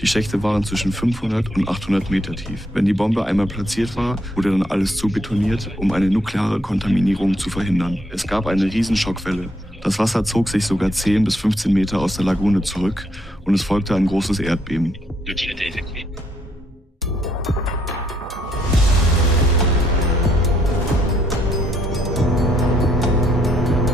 Die Schächte waren zwischen 500 und 800 Meter tief. Wenn die Bombe einmal platziert war, wurde dann alles zubetoniert, um eine nukleare Kontaminierung zu verhindern. Es gab eine Riesenschockwelle. Das Wasser zog sich sogar 10 bis 15 Meter aus der Lagune zurück und es folgte ein großes Erdbeben.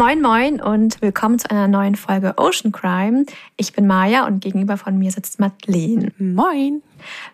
Moin Moin und willkommen zu einer neuen Folge Ocean Crime. Ich bin Maja und gegenüber von mir sitzt Madeleine. Moin.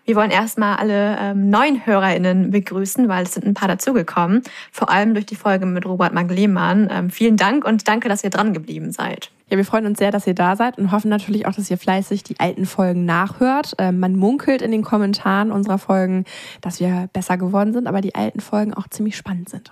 Wir wollen erstmal alle ähm, neuen HörerInnen begrüßen, weil es sind ein paar dazugekommen. Vor allem durch die Folge mit Robert Maglemann. Ähm, vielen Dank und danke, dass ihr dran geblieben seid. Ja, wir freuen uns sehr, dass ihr da seid und hoffen natürlich auch, dass ihr fleißig die alten Folgen nachhört. Ähm, man munkelt in den Kommentaren unserer Folgen, dass wir besser geworden sind, aber die alten Folgen auch ziemlich spannend sind.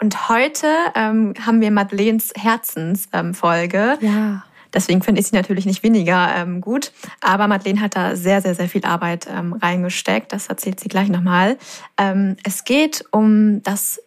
Und heute ähm, haben wir Madeleines Herzensfolge. Ähm, ja. Deswegen finde ich sie natürlich nicht weniger ähm, gut. Aber Madeleine hat da sehr, sehr, sehr viel Arbeit ähm, reingesteckt. Das erzählt sie gleich nochmal. Ähm, es geht um das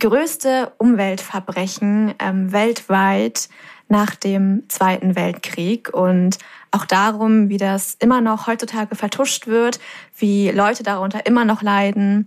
größte Umweltverbrechen ähm, weltweit nach dem Zweiten Weltkrieg und auch darum, wie das immer noch heutzutage vertuscht wird, wie Leute darunter immer noch leiden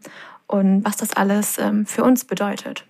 und was das alles ähm, für uns bedeutet.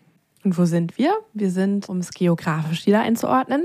Und wo sind wir? Wir sind, um es geografisch wieder einzuordnen,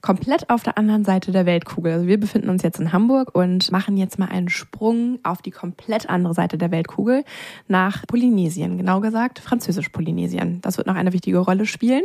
komplett auf der anderen Seite der Weltkugel. Also wir befinden uns jetzt in Hamburg und machen jetzt mal einen Sprung auf die komplett andere Seite der Weltkugel nach Polynesien, genau gesagt Französisch-Polynesien. Das wird noch eine wichtige Rolle spielen.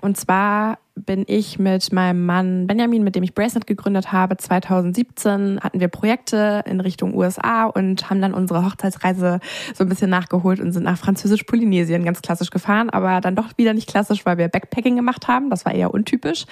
Und zwar bin ich mit meinem Mann Benjamin, mit dem ich Bracelet gegründet habe, 2017 hatten wir Projekte in Richtung USA und haben dann unsere Hochzeitsreise so ein bisschen nachgeholt und sind nach Französisch-Polynesien ganz klassisch gefahren, aber dann doch wieder nicht klassisch, weil wir Backpacking gemacht haben. Das war eher untypisch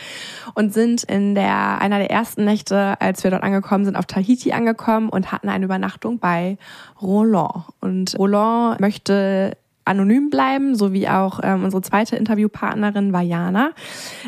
und sind in der einer der ersten Nächte, als wir dort angekommen sind, auf Tahiti angekommen und hatten eine Übernachtung bei Roland. Und Roland möchte anonym bleiben, so wie auch ähm, unsere zweite Interviewpartnerin Vajana,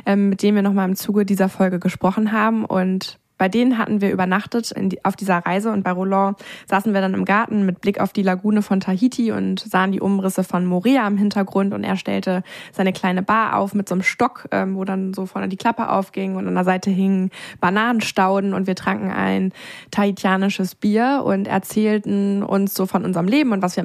ähm, mit dem wir nochmal im Zuge dieser Folge gesprochen haben. Und bei denen hatten wir übernachtet die, auf dieser Reise und bei Roland saßen wir dann im Garten mit Blick auf die Lagune von Tahiti und sahen die Umrisse von Morea im Hintergrund und er stellte seine kleine Bar auf mit so einem Stock, ähm, wo dann so vorne die Klappe aufging und an der Seite hingen Bananenstauden und wir tranken ein tahitianisches Bier und erzählten uns so von unserem Leben und was wir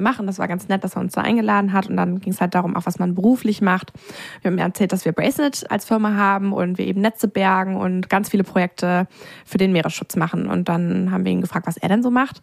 machen. Das war ganz nett, dass er uns da eingeladen hat und dann ging es halt darum, auch was man beruflich macht. Wir haben erzählt, dass wir Bracelet als Firma haben und wir eben Netze bergen und ganz viele Projekte für den Meeresschutz machen. Und dann haben wir ihn gefragt, was er denn so macht.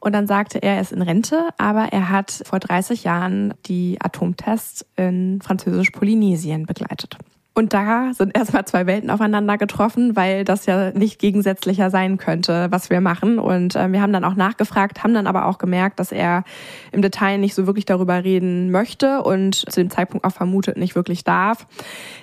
Und dann sagte er, er ist in Rente, aber er hat vor 30 Jahren die Atomtests in Französisch-Polynesien begleitet. Und da sind erstmal zwei Welten aufeinander getroffen, weil das ja nicht gegensätzlicher sein könnte, was wir machen. Und äh, wir haben dann auch nachgefragt, haben dann aber auch gemerkt, dass er im Detail nicht so wirklich darüber reden möchte und zu dem Zeitpunkt auch vermutet nicht wirklich darf.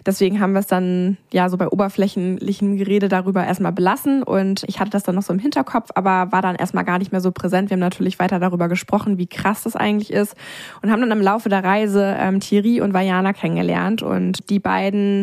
Deswegen haben wir es dann ja so bei oberflächlichem Gerede darüber erstmal belassen. Und ich hatte das dann noch so im Hinterkopf, aber war dann erstmal gar nicht mehr so präsent. Wir haben natürlich weiter darüber gesprochen, wie krass das eigentlich ist. Und haben dann im Laufe der Reise ähm, Thierry und Vajana kennengelernt. Und die beiden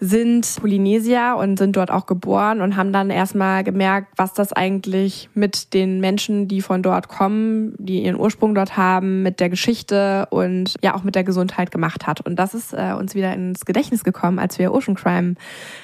sind Polynesier und sind dort auch geboren und haben dann erstmal gemerkt, was das eigentlich mit den Menschen, die von dort kommen, die ihren Ursprung dort haben, mit der Geschichte und ja auch mit der Gesundheit gemacht hat. Und das ist äh, uns wieder ins Gedächtnis gekommen, als wir Ocean Crime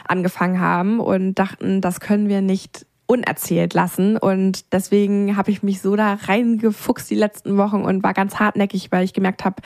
angefangen haben und dachten, das können wir nicht unerzählt lassen. Und deswegen habe ich mich so da reingefuchst die letzten Wochen und war ganz hartnäckig, weil ich gemerkt habe,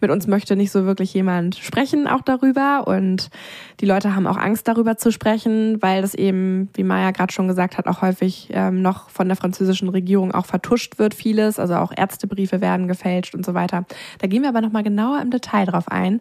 mit uns möchte nicht so wirklich jemand sprechen auch darüber. Und die Leute haben auch Angst darüber zu sprechen, weil das eben, wie Maya gerade schon gesagt hat, auch häufig ähm, noch von der französischen Regierung auch vertuscht wird vieles. Also auch Ärztebriefe werden gefälscht und so weiter. Da gehen wir aber nochmal genauer im Detail drauf ein.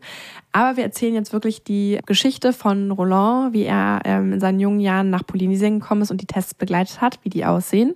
Aber wir erzählen jetzt wirklich die Geschichte von Roland, wie er ähm, in seinen jungen Jahren nach Polynesien gekommen ist und die Tests begleitet hat, wie die aussehen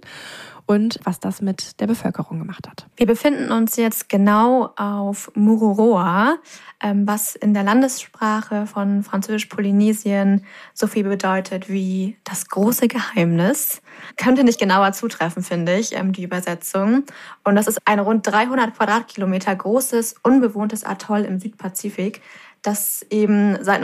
und was das mit der Bevölkerung gemacht hat. Wir befinden uns jetzt genau auf Mururoa, ähm, was in der Landessprache von Französisch-Polynesien so viel bedeutet wie das große Geheimnis. Könnte nicht genauer zutreffen, finde ich, ähm, die Übersetzung. Und das ist ein rund 300 Quadratkilometer großes, unbewohntes Atoll im Südpazifik, das eben seit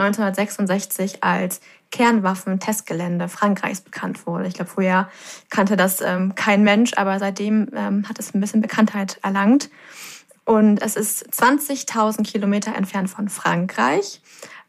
1966 als Kernwaffen-Testgelände Frankreichs bekannt wurde. Ich glaube, vorher kannte das ähm, kein Mensch, aber seitdem ähm, hat es ein bisschen Bekanntheit erlangt. Und es ist 20.000 Kilometer entfernt von Frankreich.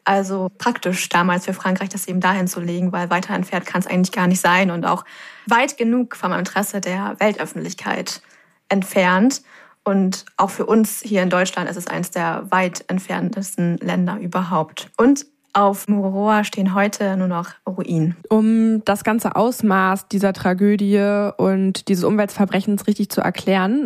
Also praktisch damals für Frankreich, das eben dahin zu legen, weil weiter entfernt kann es eigentlich gar nicht sein und auch weit genug vom Interesse der Weltöffentlichkeit entfernt. Und auch für uns hier in Deutschland ist es eines der weit entferntesten Länder überhaupt. Und auf Mururoa stehen heute nur noch Ruinen. Um das ganze Ausmaß dieser Tragödie und dieses Umweltverbrechens richtig zu erklären,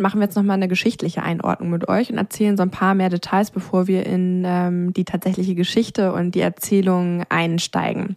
machen wir jetzt nochmal eine geschichtliche Einordnung mit euch und erzählen so ein paar mehr Details, bevor wir in ähm, die tatsächliche Geschichte und die Erzählung einsteigen.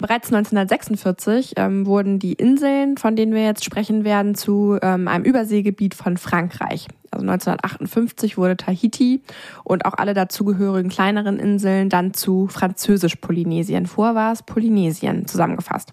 Bereits 1946 ähm, wurden die Inseln, von denen wir jetzt sprechen werden, zu ähm, einem Überseegebiet von Frankreich. Also 1958 wurde Tahiti und auch alle dazugehörigen kleineren Inseln dann zu Französisch-Polynesien. Vorher war es Polynesien zusammengefasst.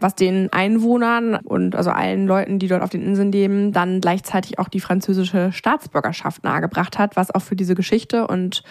Was den Einwohnern und also allen Leuten, die dort auf den Inseln leben, dann gleichzeitig auch die französische Staatsbürgerschaft nahegebracht hat, was auch für diese Geschichte und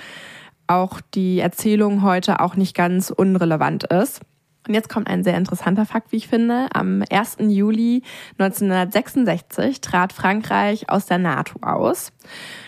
auch die Erzählung heute auch nicht ganz unrelevant ist. Und jetzt kommt ein sehr interessanter Fakt, wie ich finde. Am 1. Juli 1966 trat Frankreich aus der NATO aus.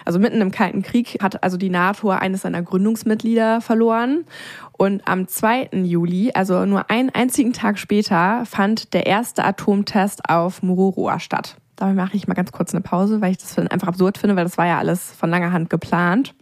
Also mitten im Kalten Krieg hat also die NATO eines seiner Gründungsmitglieder verloren. Und am 2. Juli, also nur einen einzigen Tag später, fand der erste Atomtest auf Mururoa statt. Dabei mache ich mal ganz kurz eine Pause, weil ich das einfach absurd finde, weil das war ja alles von langer Hand geplant.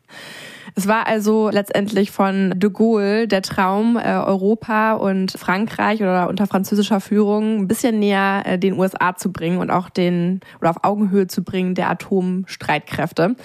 Es war also letztendlich von de Gaulle der Traum, äh, Europa und Frankreich oder unter französischer Führung ein bisschen näher äh, den USA zu bringen und auch den oder auf Augenhöhe zu bringen der Atomstreitkräfte.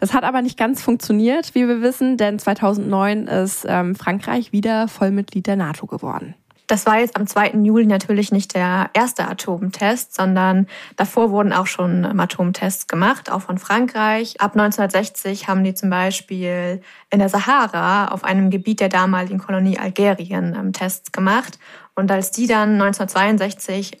Das hat aber nicht ganz funktioniert, wie wir wissen, denn 2009 ist ähm, Frankreich wieder Vollmitglied der NATO geworden. Das war jetzt am 2. Juli natürlich nicht der erste Atomtest, sondern davor wurden auch schon Atomtests gemacht, auch von Frankreich. Ab 1960 haben die zum Beispiel in der Sahara auf einem Gebiet der damaligen Kolonie Algerien ähm, Tests gemacht. Und als die dann 1962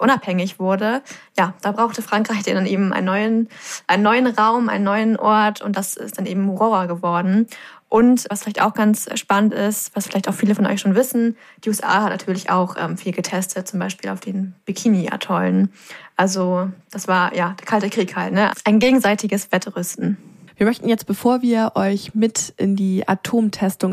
unabhängig wurde, ja, da brauchte Frankreich dann eben einen neuen, einen neuen Raum, einen neuen Ort und das ist dann eben Muroa geworden. Und was vielleicht auch ganz spannend ist, was vielleicht auch viele von euch schon wissen, die USA hat natürlich auch ähm, viel getestet, zum Beispiel auf den Bikini-Atollen. Also das war ja der Kalte Krieg halt, ne? Ein gegenseitiges Wettrüsten. Wir möchten jetzt, bevor wir euch mit in die Atomtestung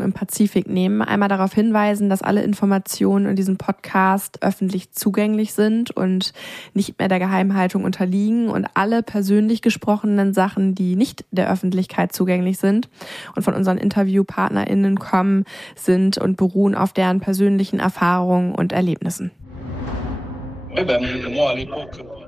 im Pazifik nehmen, einmal darauf hinweisen, dass alle Informationen in diesem Podcast öffentlich zugänglich sind und nicht mehr der Geheimhaltung unterliegen und alle persönlich gesprochenen Sachen, die nicht der Öffentlichkeit zugänglich sind und von unseren InterviewpartnerInnen kommen, sind und beruhen auf deren persönlichen Erfahrungen und Erlebnissen.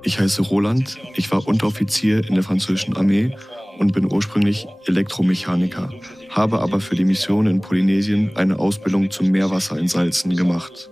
Ich heiße Roland, ich war Unteroffizier in der französischen Armee und bin ursprünglich Elektromechaniker, habe aber für die Mission in Polynesien eine Ausbildung zum Meerwasser in Salzen gemacht.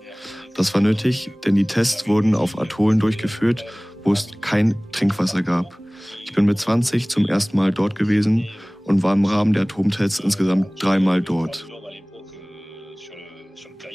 Das war nötig, denn die Tests wurden auf Atollen durchgeführt, wo es kein Trinkwasser gab. Ich bin mit 20 zum ersten Mal dort gewesen und war im Rahmen der Atomtests insgesamt dreimal dort.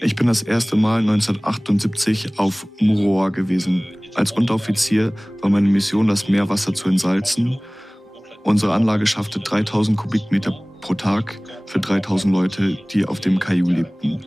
Ich bin das erste Mal 1978 auf Muroa gewesen. Als Unteroffizier war meine Mission, das Meerwasser zu entsalzen Unsere Anlage schaffte 3000 Kubikmeter pro Tag für 3000 Leute, die auf dem Kaju lebten.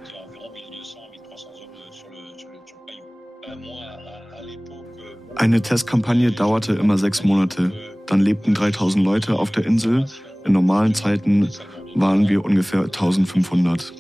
Eine Testkampagne dauerte immer sechs Monate. Dann lebten 3000 Leute auf der Insel. In normalen Zeiten waren wir ungefähr 1500.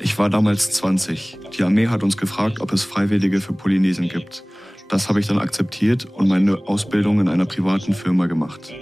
Ich war damals 20. Die Armee hat uns gefragt, ob es Freiwillige für Polynesien gibt. Das habe ich dann akzeptiert und meine Ausbildung in einer privaten Firma gemacht.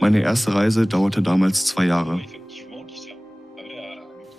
Meine erste Reise dauerte damals zwei Jahre.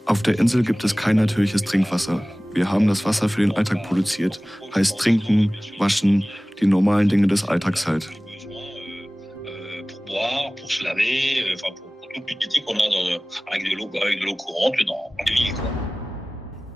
Auf der Insel gibt es kein natürliches Trinkwasser. Wir haben das Wasser für den Alltag produziert, heißt trinken, waschen, die normalen Dinge des Alltags halt.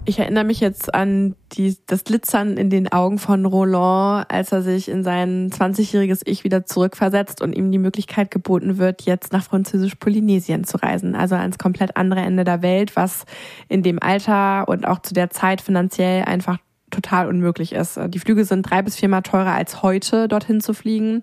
Ich erinnere mich jetzt an die, das Glitzern in den Augen von Roland, als er sich in sein 20-jähriges Ich wieder zurückversetzt und ihm die Möglichkeit geboten wird, jetzt nach Französisch-Polynesien zu reisen. Also ans komplett andere Ende der Welt, was in dem Alter und auch zu der Zeit finanziell einfach total unmöglich ist. Die Flüge sind drei bis viermal teurer als heute, dorthin zu fliegen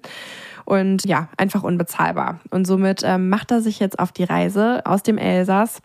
und ja, einfach unbezahlbar. Und somit ähm, macht er sich jetzt auf die Reise aus dem Elsass,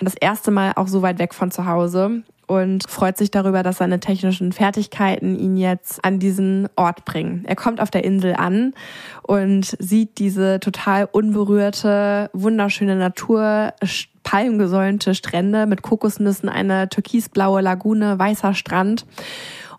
das erste Mal auch so weit weg von zu Hause und freut sich darüber, dass seine technischen Fertigkeiten ihn jetzt an diesen Ort bringen. Er kommt auf der Insel an und sieht diese total unberührte, wunderschöne Natur, palmgesäumte Strände mit Kokosnüssen, eine türkisblaue Lagune, weißer Strand.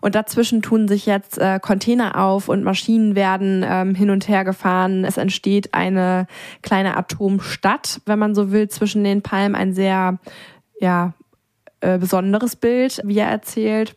Und dazwischen tun sich jetzt äh, Container auf und Maschinen werden ähm, hin und her gefahren. Es entsteht eine kleine Atomstadt, wenn man so will, zwischen den Palmen. Ein sehr ja, äh, besonderes Bild, wie er erzählt.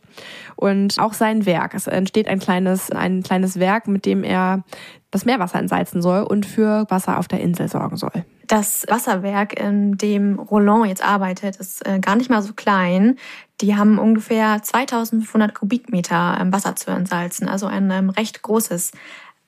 Und auch sein Werk. Es entsteht ein kleines, ein kleines Werk, mit dem er das Meerwasser entsalzen soll und für Wasser auf der Insel sorgen soll. Das Wasserwerk, in dem Roland jetzt arbeitet, ist äh, gar nicht mal so klein. Die haben ungefähr 2500 Kubikmeter ähm, Wasser zu entsalzen, also ein ähm, recht großes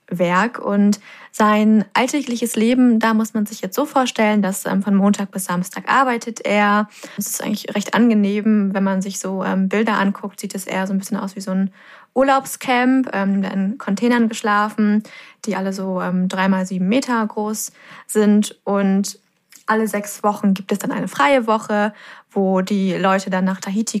Werk. Und sein alltägliches Leben, da muss man sich jetzt so vorstellen, dass ähm, von Montag bis Samstag arbeitet er. Es ist eigentlich recht angenehm, wenn man sich so Bilder anguckt, sieht es eher so ein bisschen aus wie so ein Urlaubscamp, ähm, in Containern geschlafen, die alle so ähm, dreimal sieben Meter groß sind. Und alle sechs Wochen gibt es dann eine freie Woche, wo die Leute dann nach Tahiti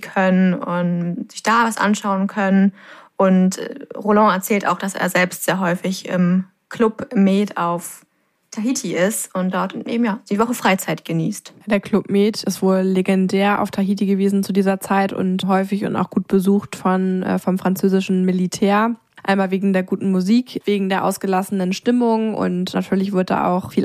können und sich da was anschauen können. Und äh, Roland erzählt auch, dass er selbst sehr häufig im Club Med auf Tahiti ist und dort eben ja die Woche Freizeit genießt. Der Club Med ist wohl legendär auf Tahiti gewesen zu dieser Zeit und häufig und auch gut besucht von äh, vom französischen Militär. Einmal wegen der guten Musik, wegen der ausgelassenen Stimmung und natürlich wird da auch viel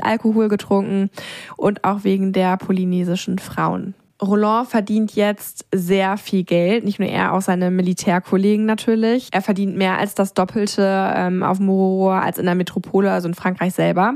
Alkohol getrunken und auch wegen der polynesischen Frauen. Roland verdient jetzt sehr viel Geld, nicht nur er, auch seine Militärkollegen natürlich. Er verdient mehr als das Doppelte ähm, auf Mororoa als in der Metropole, also in Frankreich selber.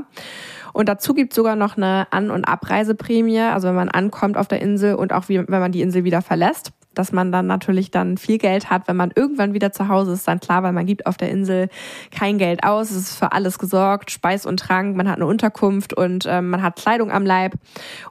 Und dazu gibt es sogar noch eine An- und Abreiseprämie, also wenn man ankommt auf der Insel und auch wie, wenn man die Insel wieder verlässt dass man dann natürlich dann viel Geld hat, wenn man irgendwann wieder zu Hause ist, dann klar, weil man gibt auf der Insel kein Geld aus, es ist für alles gesorgt, Speis und Trank, man hat eine Unterkunft und ähm, man hat Kleidung am Leib.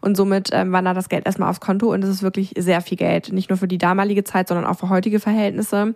Und somit ähm, wandert das Geld erstmal aufs Konto und es ist wirklich sehr viel Geld, nicht nur für die damalige Zeit, sondern auch für heutige Verhältnisse.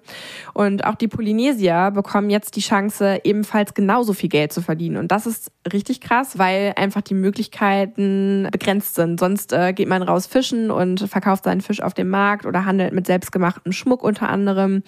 Und auch die Polynesier bekommen jetzt die Chance, ebenfalls genauso viel Geld zu verdienen. Und das ist richtig krass, weil einfach die Möglichkeiten begrenzt sind. Sonst äh, geht man raus fischen und verkauft seinen Fisch auf dem Markt oder handelt mit selbstgemachtem Schmuck unter anderem.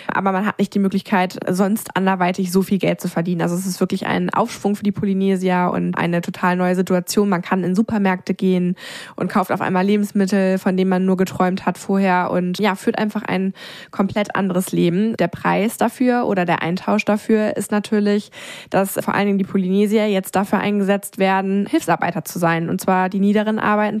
Aber man hat nicht die Möglichkeit, sonst anderweitig so viel Geld zu verdienen. Also es ist wirklich ein Aufschwung für die Polynesier und eine total neue Situation. Man kann in Supermärkte gehen und kauft auf einmal Lebensmittel, von denen man nur geträumt hat vorher und ja, führt einfach ein komplett anderes Leben. Der Preis dafür oder der Eintausch dafür ist natürlich, dass vor allen Dingen die Polynesier jetzt dafür eingesetzt werden, Hilfsarbeiter zu sein und zwar die niederen Arbeiten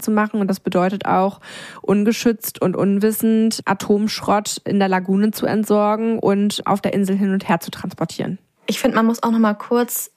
zu machen. Und das bedeutet auch, ungeschützt und unwissend Atomschrott in der Lagune zu entsorgen und auf der Insel hin und her zu transportieren. Ich finde, man muss auch noch mal kurz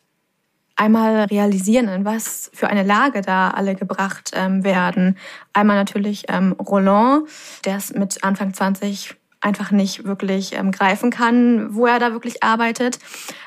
einmal realisieren, in was für eine Lage da alle gebracht ähm, werden. Einmal natürlich ähm, Roland, der ist mit Anfang 20 einfach nicht wirklich ähm, greifen kann, wo er da wirklich arbeitet.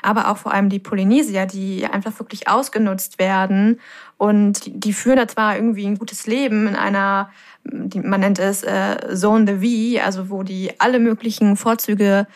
Aber auch vor allem die Polynesier, die einfach wirklich ausgenutzt werden. Und die, die führen da zwar irgendwie ein gutes Leben in einer, die, man nennt es äh, Zone de Vie, also wo die alle möglichen Vorzüge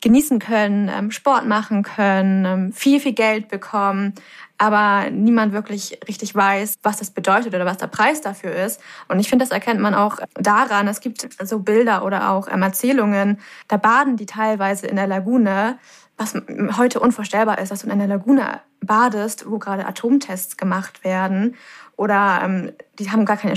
genießen können, ähm, Sport machen können, ähm, viel, viel Geld bekommen, aber niemand wirklich richtig weiß, was das bedeutet oder was der Preis dafür ist. Und ich finde, das erkennt man auch daran. Es gibt so Bilder oder auch ähm, Erzählungen, da baden die teilweise in der Lagune, was heute unvorstellbar ist, dass du in einer Lagune badest, wo gerade Atomtests gemacht werden. Oder ähm, die haben gar keine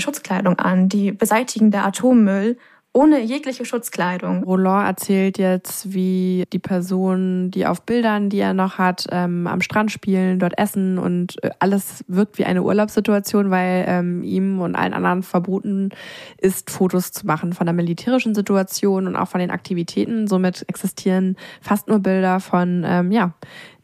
Schutzkleidung an, die beseitigen der Atommüll ohne jegliche Schutzkleidung. Roland erzählt jetzt, wie die Personen, die auf Bildern, die er noch hat, ähm, am Strand spielen, dort essen und äh, alles wirkt wie eine Urlaubssituation, weil ähm, ihm und allen anderen verboten ist, Fotos zu machen von der militärischen Situation und auch von den Aktivitäten. Somit existieren fast nur Bilder von ähm, ja,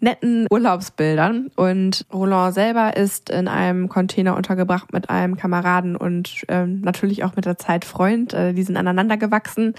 netten Urlaubsbildern. Und Roland selber ist in einem Container untergebracht mit einem Kameraden und ähm, natürlich auch mit der Zeit Freund. Äh, die sind aneinander gewachsen.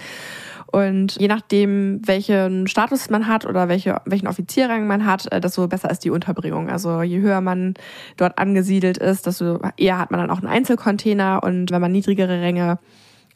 Und je nachdem, welchen Status man hat oder welche, welchen Offizierrang man hat, äh, desto besser ist die Unterbringung. Also je höher man dort angesiedelt ist, desto eher hat man dann auch einen Einzelcontainer. Und wenn man niedrigere Ränge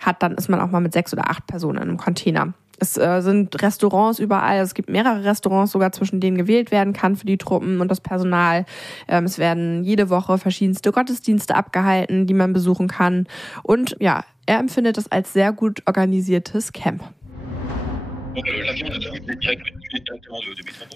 hat, dann ist man auch mal mit sechs oder acht Personen in einem Container. Es äh, sind Restaurants überall. Es gibt mehrere Restaurants sogar, zwischen denen gewählt werden kann für die Truppen und das Personal. Ähm, es werden jede Woche verschiedenste Gottesdienste abgehalten, die man besuchen kann. Und ja, er empfindet es als sehr gut organisiertes Camp.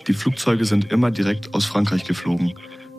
Die Flugzeuge sind immer direkt aus Frankreich geflogen.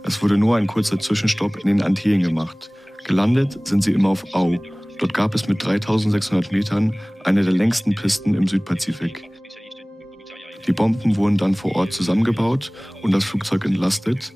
Es wurde nur ein kurzer Zwischenstopp in den Antillen gemacht. Gelandet sind sie immer auf Au. Dort gab es mit 3600 Metern eine der längsten Pisten im Südpazifik. Die Bomben wurden dann vor Ort zusammengebaut und das Flugzeug entlastet,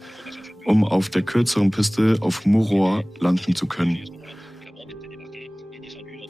um auf der kürzeren Piste auf Muroa landen zu können.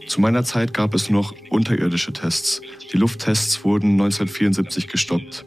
Zu meiner Zeit gab es noch unterirdische Tests. Die Lufttests wurden 1974 gestoppt.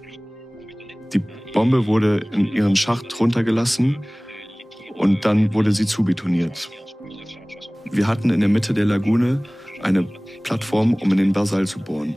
Die Bombe wurde in ihren Schacht runtergelassen und dann wurde sie zubetoniert. Wir hatten in der Mitte der Lagune eine Plattform, um in den Basalt zu bohren.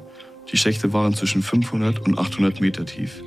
Die Schächte waren zwischen 500 und 800 Meter tief.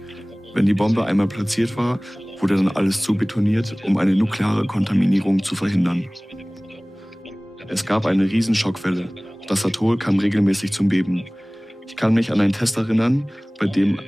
Wenn die Bombe einmal platziert war, wurde dann alles zubetoniert, um eine nukleare Kontaminierung zu verhindern. Es gab eine Riesenschockwelle. Das Atoll kam regelmäßig zum Beben. Ich kann mich an einen Test erinnern, bei dem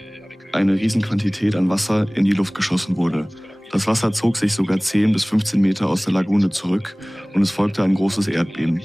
eine Riesenquantität an Wasser in die Luft geschossen wurde. Das Wasser zog sich sogar 10 bis 15 Meter aus der Lagune zurück und es folgte ein großes Erdbeben.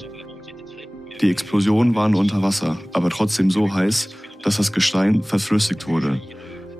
Die Explosionen waren unter Wasser, aber trotzdem so heiß, dass das Gestein verflüssigt wurde.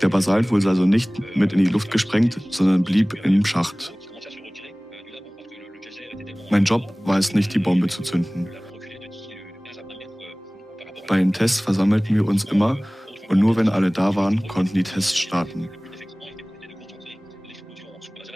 Der Basalt wurde also nicht mit in die Luft gesprengt, sondern blieb im Schacht. Mein Job war es nicht, die Bombe zu zünden. Bei den Tests versammelten wir uns immer und nur wenn alle da waren, konnten die Tests starten.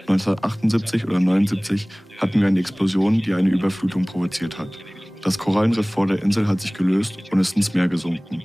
1978 oder 79 hatten wir eine Explosion, die eine Überflutung provoziert hat. Das Korallenriff vor der Insel hat sich gelöst und ist ins Meer gesunken.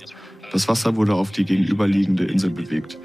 Das Wasser wurde auf die gegenüberliegende Insel bewegt.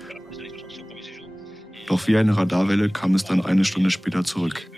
Doch wie eine Radarwelle kam es dann eine Stunde später zurück.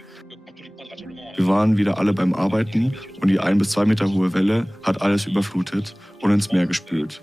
Wir waren wieder alle beim Arbeiten und die ein bis zwei Meter hohe Welle hat alles überflutet und ins Meer gespült.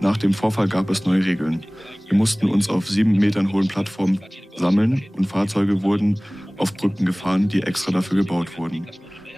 Nach dem Vorfall gab es neue Regeln. Wir mussten uns auf sieben Metern hohen Plattformen sammeln und Fahrzeuge wurden auf Brücken gefahren, die extra dafür gebaut wurden.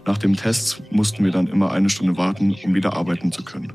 Nach dem Test mussten wir dann immer eine Stunde warten, um wieder arbeiten zu können.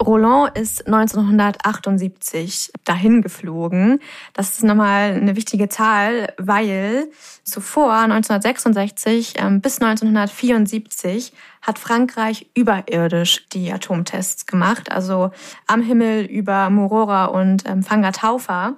Roland ist 1978 dahin geflogen. Das ist nochmal eine wichtige Zahl, weil zuvor 1966 ähm, bis 1974 hat Frankreich überirdisch die Atomtests gemacht, also am Himmel über Morora und ähm, Fangataufa.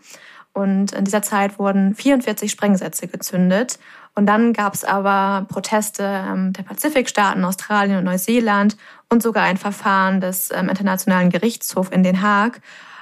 Und in dieser Zeit wurden 44 Sprengsätze gezündet. Und dann gab es aber Proteste ähm, der Pazifikstaaten, Australien und Neuseeland und sogar ein Verfahren des ähm, Internationalen Gerichtshofs in Den Haag.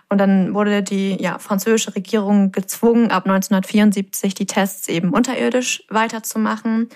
Und dann wurde die ja, französische Regierung gezwungen, ab 1974 die Tests eben unterirdisch weiterzumachen.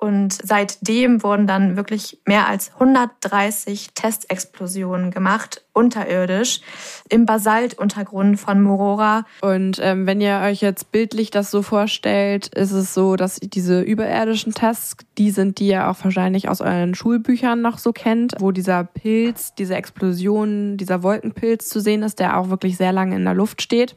Und seitdem wurden dann wirklich mehr als 130 Testexplosionen gemacht, unterirdisch, im Basaltuntergrund von Morora. Und ähm, wenn ihr euch jetzt bildlich das so vorstellt, ist es so, dass diese überirdischen Tests, die sind, die ihr auch wahrscheinlich aus euren Schulbüchern noch so kennt, wo dieser Pilz, diese Explosion, dieser Wolkenpilz zu sehen ist, der auch wirklich sehr lange in der Luft steht.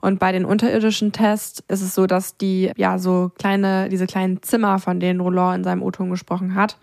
Und bei den unterirdischen Tests ist es so, dass die ja so kleine, diese kleinen Zimmer, von denen Roland in seinem O-Ton gesprochen hat,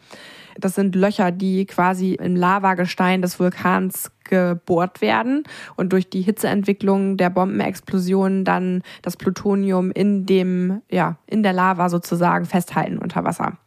das sind Löcher, die quasi im Lavagestein des Vulkans gebohrt werden und durch die Hitzeentwicklung der Bombenexplosion dann das Plutonium in dem, ja, in der Lava sozusagen festhalten unter Wasser.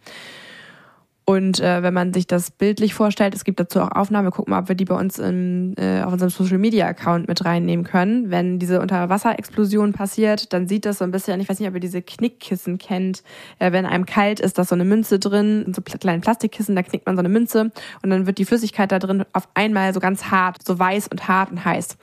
Und äh, wenn man sich das bildlich vorstellt, es gibt dazu auch Aufnahmen, wir gucken mal, ob wir die bei uns in, äh, auf unserem Social Media Account mit reinnehmen können. Wenn diese Unterwasserexplosion passiert, dann sieht das so ein bisschen, ich weiß nicht, ob ihr diese Knickkissen kennt, äh, wenn einem kalt ist, da ist so eine Münze drin, so kleine Plastikkissen, da knickt man so eine Münze und dann wird die Flüssigkeit da drin auf einmal so ganz hart, so weiß und hart und heiß.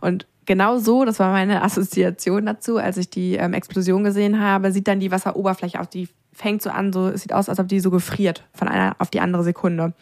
Und genau so, das war meine Assoziation dazu, als ich die ähm, Explosion gesehen habe, sieht dann die Wasseroberfläche aus, die fängt so an, so es sieht aus, als ob die so gefriert von einer auf die andere Sekunde.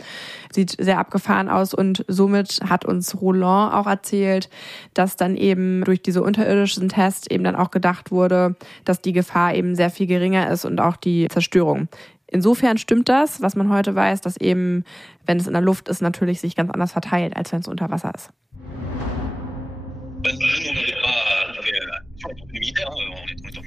Sieht sehr abgefahren aus und somit hat uns Roland auch erzählt, dass dann eben durch diese unterirdischen Tests eben dann auch gedacht wurde, dass die Gefahr eben sehr viel geringer ist und auch die Zerstörung. Insofern stimmt das, was man heute weiß, dass eben, wenn es in der Luft ist, natürlich sich ganz anders verteilt, als wenn es unter Wasser ist.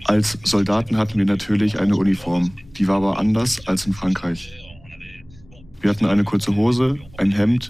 Als Soldaten hatten wir natürlich eine Uniform. Die war aber anders als in Frankreich. Wir hatten eine kurze Hose, ein Hemd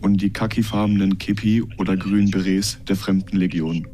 und die khakifarbenen Kepi oder grünen Berets der Fremdenlegion.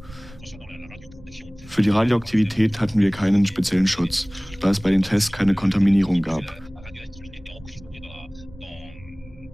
Für die Radioaktivität hatten wir keinen speziellen Schutz, da es bei den Tests keine Kontaminierung gab.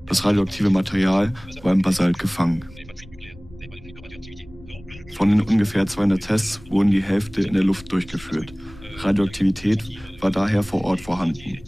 Das radioaktive Material war im Basalt gefangen. Von den ungefähr 200 Tests wurden die Hälfte in der Luft durchgeführt. Radioaktivität war daher vor Ort vorhanden.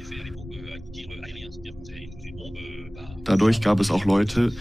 Dadurch gab es auch Leute,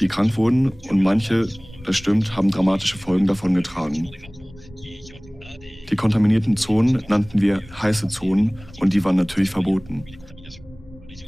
die krank wurden und manche, das stimmt, haben dramatische Folgen davongetragen. Die kontaminierten Zonen nannten wir heiße Zonen und die waren natürlich verboten.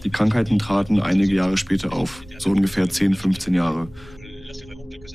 Die Krankheiten traten einige Jahre später auf, so ungefähr 10, 15 Jahre,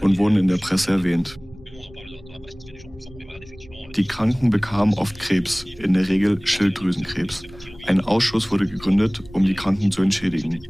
und wurden in der Presse erwähnt. Die Kranken bekamen oft Krebs, in der Regel Schilddrüsenkrebs. Ein Ausschuss wurde gegründet, um die Kranken zu entschädigen.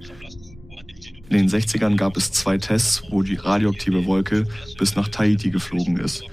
In den 60ern gab es zwei Tests, wo die radioaktive Wolke bis nach Tahiti geflogen ist.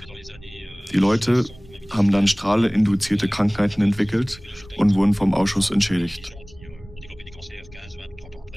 Die Leute haben dann strahleinduzierte Krankheiten entwickelt und wurden vom Ausschuss entschädigt.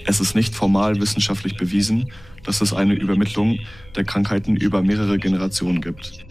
Es ist nicht formal wissenschaftlich bewiesen, dass es eine Übermittlung der Krankheiten über mehrere Generationen gibt.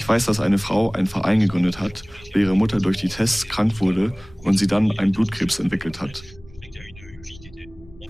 Ich weiß, dass eine Frau einen Verein gegründet hat, weil ihre Mutter durch die Tests krank wurde und sie dann einen Blutkrebs entwickelt hat.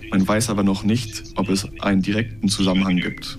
Man weiß aber noch nicht, ob es einen direkten Zusammenhang gibt.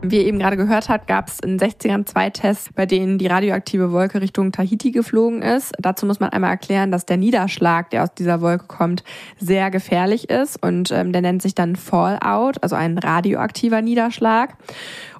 Wie ihr eben gerade gehört habt, gab es in den 60ern zwei Tests, bei denen die radioaktive Wolke Richtung Tahiti geflogen ist. Dazu muss man einmal erklären, dass der Niederschlag, der aus dieser Wolke kommt, sehr gefährlich ist und ähm, der nennt sich dann Fallout, also ein radioaktiver Niederschlag.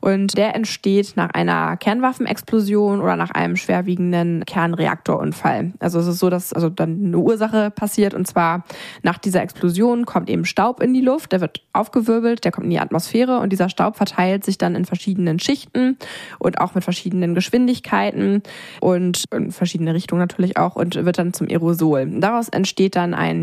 Und der entsteht nach einer Kernwaffenexplosion oder nach einem schwerwiegenden Kernreaktorunfall. Also es ist so, dass also dann eine Ursache passiert und zwar nach dieser Explosion kommt eben Staub in die Luft, der wird aufgewirbelt, der kommt in die Atmosphäre und dieser Staub verteilt sich dann in verschiedenen Schichten und auch mit verschiedenen Geschwindigkeiten und in verschiedene Richtungen natürlich auch und wird dann zum Aerosol. Daraus entsteht dann ein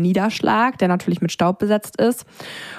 Niederschlag, der natürlich mit Staub besetzt ist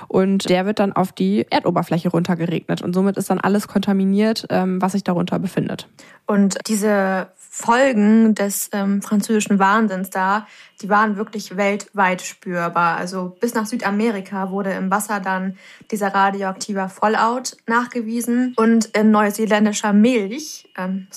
und der wird dann auf die Erdoberfläche runtergeregnet und somit ist dann alles kontaminiert, ähm, was sich darunter befindet. Und diese Folgen des ähm, französischen Wahnsinns da, die waren wirklich weltweit spürbar. Also bis nach Südamerika wurde im Wasser dann dieser radioaktive Fallout nachgewiesen. Und in neuseeländischer Milch, ähm,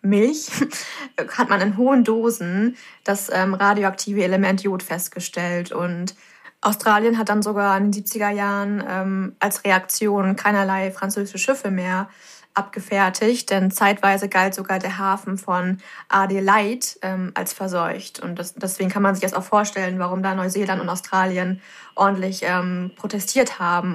Milch, hat man in hohen Dosen das ähm, radioaktive Element Jod festgestellt. Und Australien hat dann sogar in den 70er Jahren ähm, als Reaktion keinerlei französische Schiffe mehr abgefertigt, denn zeitweise galt sogar der Hafen von Adelaide ähm, als verseucht. Und das, deswegen kann man sich das auch vorstellen, warum da Neuseeland und Australien ordentlich ähm, protestiert haben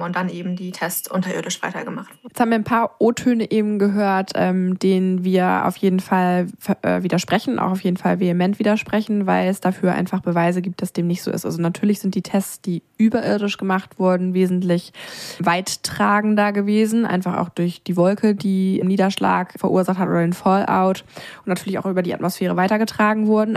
und dann eben die Tests unterirdisch weitergemacht wurden. Jetzt haben wir ein paar O-Töne eben gehört, ähm, denen wir auf jeden Fall äh, widersprechen, auch auf jeden Fall vehement widersprechen, weil es dafür einfach Beweise gibt, dass dem nicht so ist. Also natürlich sind die Tests, die überirdisch gemacht wurden, wesentlich weittragender gewesen, einfach auch durch die Wolke, die Niederschlag verursacht hat oder den Fallout und natürlich auch über die Atmosphäre weitergetragen wurden,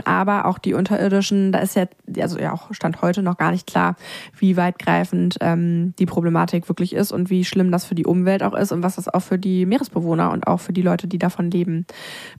aber auch die unterirdischen, da ist ja, also ja auch Stand heute noch gar nicht klar, wie weitgreifend ähm, die Problematik wirklich ist und wie schlimm das für die Umwelt auch ist und was das auch für die Meeresbewohner und auch für die Leute, die davon leben,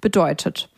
bedeutet.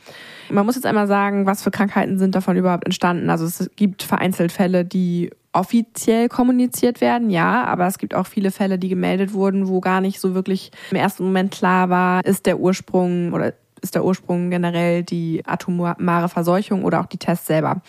Man muss jetzt einmal sagen, was für Krankheiten sind davon überhaupt entstanden. Also es gibt vereinzelt Fälle, die offiziell kommuniziert werden, ja, aber es gibt auch viele Fälle, die gemeldet wurden, wo gar nicht so wirklich im ersten Moment klar war, ist der Ursprung oder ist der Ursprung generell die atomare Verseuchung oder auch die Tests selber.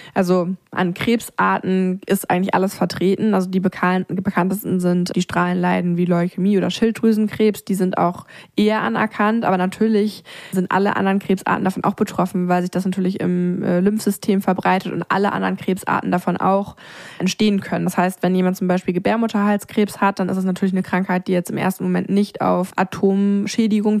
Also an Krebsarten ist eigentlich alles vertreten. Also die bekanntesten sind die Strahlenleiden wie Leukämie oder Schilddrüsenkrebs. Die sind auch eher anerkannt. Aber natürlich sind alle anderen Krebsarten davon auch betroffen, weil sich das natürlich im äh, Lymphsystem verbreitet und alle anderen Krebsarten davon auch entstehen können. Das heißt, wenn jemand zum Beispiel Gebärmutterhalskrebs hat, dann ist es natürlich eine Krankheit, die jetzt im ersten Moment nicht auf Atomschädigung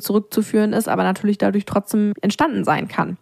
zurückzuführen ist, aber natürlich dadurch trotzdem entstanden sein kann.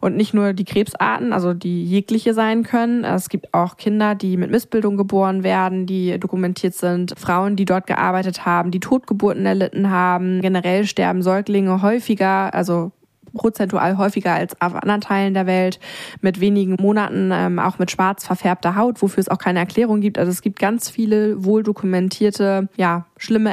Und nicht nur die Krebsarten, also die jegliche sein können. Es gibt auch Kinder, die mit Missbildung geboren werden, die dokumentiert sind. Frauen, die dort gearbeitet haben, die Totgeburten erlitten haben. Generell sterben Säuglinge häufiger, also prozentual häufiger als auf anderen Teilen der Welt, mit wenigen Monaten ähm, auch mit schwarz verfärbter Haut, wofür es auch keine Erklärung gibt. Also es gibt ganz viele wohl dokumentierte, ja, schlimme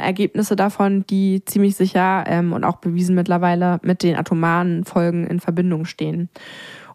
Ergebnisse davon, die ziemlich sicher ähm, und auch bewiesen mittlerweile mit den atomaren Folgen in Verbindung stehen.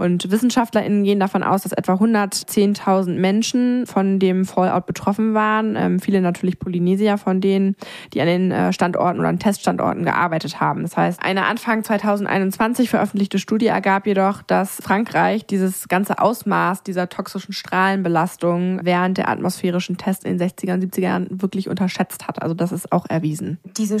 Und WissenschaftlerInnen gehen davon aus, dass etwa 110.000 Menschen von dem Fallout betroffen waren. Ähm, viele natürlich Polynesier von denen, die an den äh, Standorten oder an Teststandorten gearbeitet haben. Das heißt, eine Anfang 2021 veröffentlichte Studie ergab jedoch, dass Frankreich dieses ganze Ausmaß dieser toxischen Strahlenbelastung während der atmosphärischen Tests in den 60er und 70er Jahren wirklich unterschätzt hat. Also das ist auch erwiesen. Diese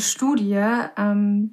Studie ähm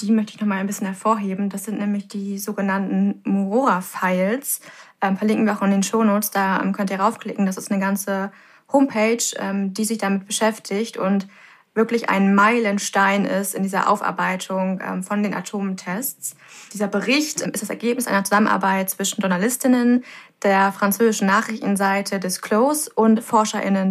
die möchte ich noch mal ein bisschen hervorheben. Das sind nämlich die sogenannten Murora-Files. Ähm, verlinken wir auch in den Shownotes. Da ähm, könnt ihr raufklicken. Das ist eine ganze Homepage, ähm, die sich damit beschäftigt und wirklich ein Meilenstein ist in dieser Aufarbeitung ähm, von den Atomtests. Dieser Bericht ist das Ergebnis einer Zusammenarbeit zwischen Journalistinnen der französischen Nachrichtenseite Disclose und ForscherInnen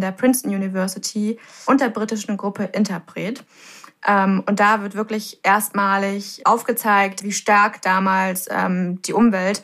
der Princeton University und der britischen Gruppe Interpret. Ähm, und da wird wirklich erstmalig aufgezeigt, wie stark damals ähm, die Umwelt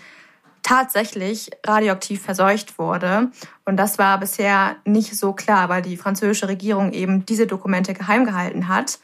tatsächlich radioaktiv verseucht wurde. Und das war bisher nicht so klar, weil die französische Regierung eben diese Dokumente geheim gehalten hat.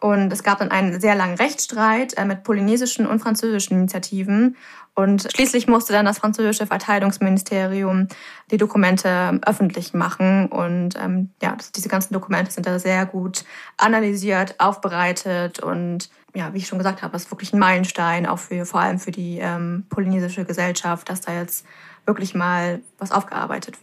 Und es gab dann einen sehr langen Rechtsstreit äh, mit polynesischen und französischen Initiativen. Und schließlich musste dann das französische Verteidigungsministerium die Dokumente öffentlich machen. Und ähm, ja, diese ganzen Dokumente sind da sehr gut analysiert, aufbereitet und ja, wie ich schon gesagt habe, ist wirklich ein Meilenstein, auch für vor allem für die ähm, polynesische Gesellschaft, dass da jetzt wirklich mal was aufgearbeitet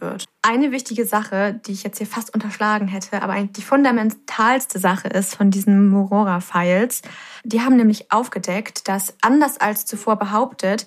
wird. Eine wichtige Sache, die ich jetzt hier fast unterschlagen hätte, aber eigentlich die fundamentalste Sache ist von diesen Morora-Files, die haben nämlich aufgedeckt, dass anders als zuvor behauptet,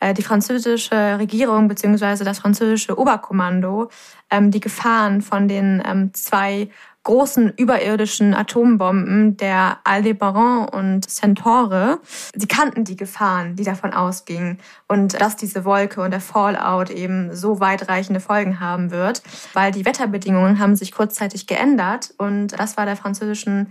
äh, die französische Regierung bzw. das französische Oberkommando ähm, die Gefahren von den ähm, zwei großen überirdischen Atombomben der Aldebaran und Centaure. Sie kannten die Gefahren, die davon ausgingen und dass diese Wolke und der Fallout eben so weitreichende Folgen haben wird, weil die Wetterbedingungen haben sich kurzzeitig geändert und das war der französischen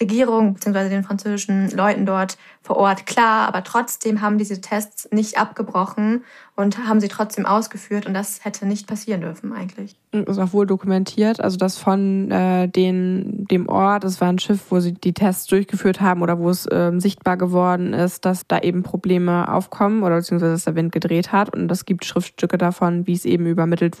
Regierung bzw. den französischen Leuten dort vor Ort klar, aber trotzdem haben diese Tests nicht abgebrochen und haben sie trotzdem ausgeführt und das hätte nicht passieren dürfen eigentlich. Das ist auch wohl dokumentiert, also das von äh, den, dem Ort, es war ein Schiff, wo sie die Tests durchgeführt haben oder wo es äh, sichtbar geworden ist, dass da eben Probleme aufkommen oder beziehungsweise dass der Wind gedreht hat und es gibt Schriftstücke davon, wie es eben übermittelt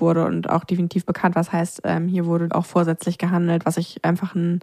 wurde und auch definitiv bekannt, was heißt, ähm, hier wurde auch vorsätzlich gehandelt, was ich einfach ein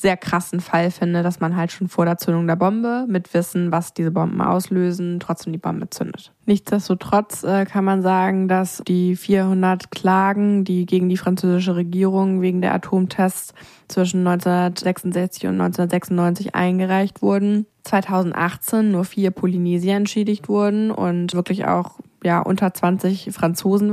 sehr krassen Fall finde, dass man halt schon vor der Zündung der Bombe mit Wissen, was diese Bomben auslösen, trotzdem die Bombe zündet. Nichtsdestotrotz äh, kann man sagen, dass die 400 Klagen, die gegen die französische Regierung wegen der Atomtests zwischen 1966 und 1996 eingereicht wurden, 2018 nur vier Polynesier entschädigt wurden und wirklich auch ja unter 20 Franzosen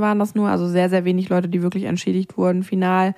waren das nur, also sehr sehr wenig Leute, die wirklich entschädigt wurden final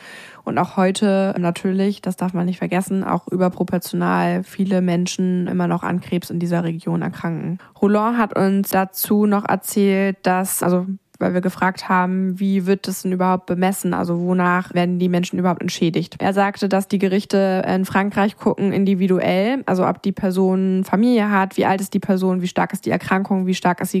und auch heute natürlich, das darf man nicht vergessen, auch überproportional viele Menschen immer noch an Krebs in dieser Region erkranken. Roland hat uns dazu noch erzählt, dass also weil wir gefragt haben, wie wird das denn überhaupt bemessen? Also wonach werden die Menschen überhaupt entschädigt? Er sagte, dass die Gerichte in Frankreich gucken individuell, also ob die Person Familie hat, wie alt ist die Person, wie stark ist die Erkrankung, wie stark ist sie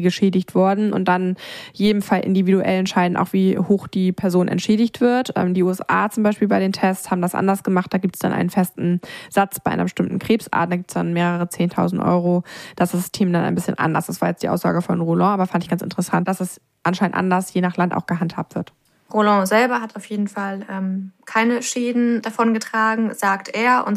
geschädigt worden und dann jedem Fall individuell entscheiden, auch wie hoch die Person entschädigt wird. Ähm, die USA zum Beispiel bei den Tests haben das anders gemacht. Da gibt es dann einen festen Satz bei einer bestimmten Krebsart, da gibt es dann mehrere 10.000 Euro. Das System dann ein bisschen anders. Das war jetzt die Aussage von Roland, aber fand ich ganz interessant, dass es anscheinend anders je nach Land auch gehandhabt wird. Roland selber hat auf jeden Fall ähm, keine Schäden davon getragen, sagt er, und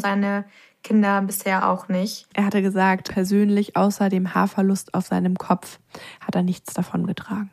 seine Kinder bisher auch nicht. Er hatte gesagt, persönlich außer dem Haarverlust auf seinem Kopf hat er nichts davon getragen.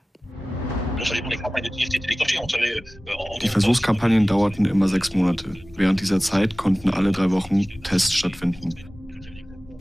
Die Versuchskampagnen dauerten immer sechs Monate. Während dieser Zeit konnten alle drei Wochen Tests stattfinden.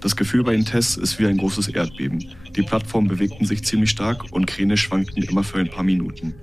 Das Gefühl bei den Tests ist wie ein großes Erdbeben. Die Plattformen bewegten sich ziemlich stark und Kräne schwankten immer für ein paar Minuten.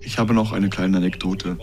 Ich habe noch eine kleine Anekdote.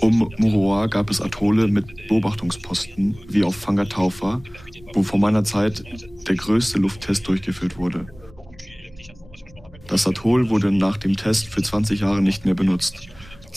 Um Mururoa gab es Atolle mit Beobachtungsposten, wie auf Fangataufa, wo vor meiner Zeit der größte Lufttest durchgeführt wurde. Das Atoll wurde nach dem Test für 20 Jahre nicht mehr benutzt.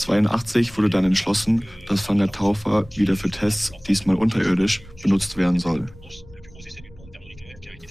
1982 wurde dann entschlossen, dass Fangataufa wieder für Tests, diesmal unterirdisch, benutzt werden soll.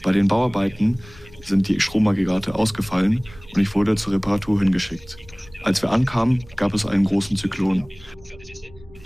Bei den Bauarbeiten sind die Stromaggregate ausgefallen und ich wurde zur Reparatur hingeschickt. Als wir ankamen, gab es einen großen Zyklon.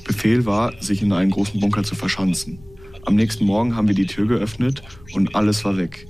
Befehl war, sich in einen großen Bunker zu verschanzen. Am nächsten Morgen haben wir die Tür geöffnet und alles war weg.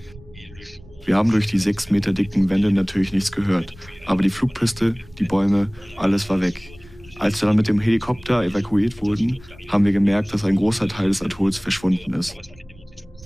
Wir haben durch die sechs Meter dicken Wände natürlich nichts gehört, aber die Flugpiste, die Bäume, alles war weg. Als wir dann mit dem Helikopter evakuiert wurden, haben wir gemerkt, dass ein großer Teil des Atolls verschwunden ist.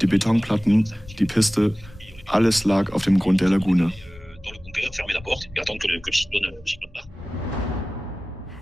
Die Betonplatten, die Piste, alles lag auf dem Grund der Lagune.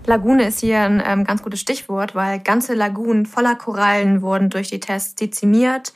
Lagune ist hier ein ähm, ganz gutes Stichwort, weil ganze Lagunen voller Korallen wurden durch die Tests dezimiert.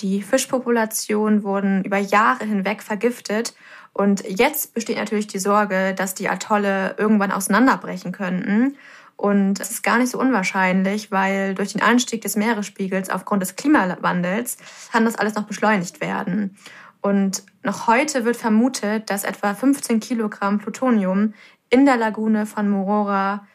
Die Fischpopulationen wurden über Jahre hinweg vergiftet. Und jetzt besteht natürlich die Sorge, dass die Atolle irgendwann auseinanderbrechen könnten. Und es ist gar nicht so unwahrscheinlich, weil durch den Anstieg des Meeresspiegels aufgrund des Klimawandels kann das alles noch beschleunigt werden. Und noch heute wird vermutet, dass etwa 15 Kilogramm Plutonium in der Lagune von Morora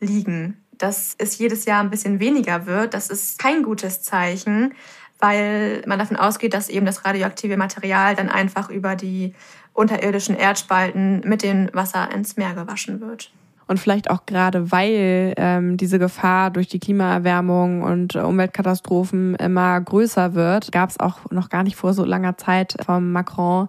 liegen. Dass es jedes Jahr ein bisschen weniger wird, das ist kein gutes Zeichen, weil man davon ausgeht, dass eben das radioaktive Material dann einfach über die unterirdischen Erdspalten mit dem Wasser ins Meer gewaschen wird. Und vielleicht auch gerade, weil ähm, diese Gefahr durch die Klimaerwärmung und Umweltkatastrophen immer größer wird, gab es auch noch gar nicht vor so langer Zeit vom Macron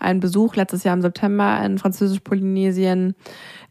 einen Besuch letztes Jahr im September in Französisch-Polynesien,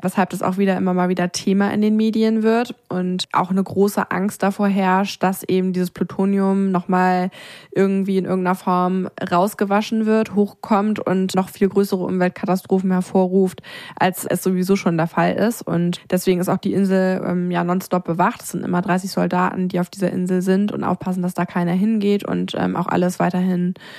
weshalb das auch wieder immer mal wieder Thema in den Medien wird und auch eine große Angst davor herrscht, dass eben dieses Plutonium nochmal irgendwie in irgendeiner Form rausgewaschen wird, hochkommt und noch viel größere Umweltkatastrophen hervorruft, als es sowieso schon der Fall ist. Und deswegen ist auch die Insel ähm, ja nonstop bewacht. Es sind immer 30 Soldaten, die auf dieser Insel sind und aufpassen, dass da keiner hingeht und ähm, auch alles weiterhin,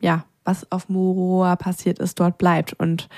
ja, was auf Moroa passiert ist, dort bleibt. Und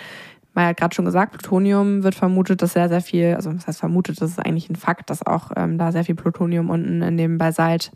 man hat gerade schon gesagt, Plutonium wird vermutet, dass sehr, sehr viel, also das heißt vermutet, das ist eigentlich ein Fakt, dass auch ähm, da sehr viel Plutonium unten in dem Basalt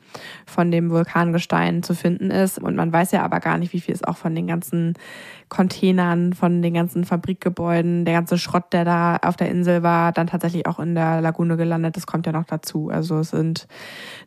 von dem Vulkangestein zu finden ist. Und man weiß ja aber gar nicht, wie viel es auch von den ganzen Containern, von den ganzen Fabrikgebäuden, der ganze Schrott, der da auf der Insel war, dann tatsächlich auch in der Lagune gelandet. Das kommt ja noch dazu. Also es sind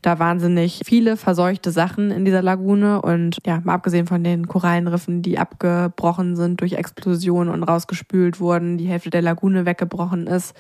da wahnsinnig viele verseuchte Sachen in dieser Lagune und ja, mal abgesehen von den Korallenriffen, die abgebrochen sind durch Explosionen und rausgespült wurden, die Hälfte der Lagune weggebrochen ist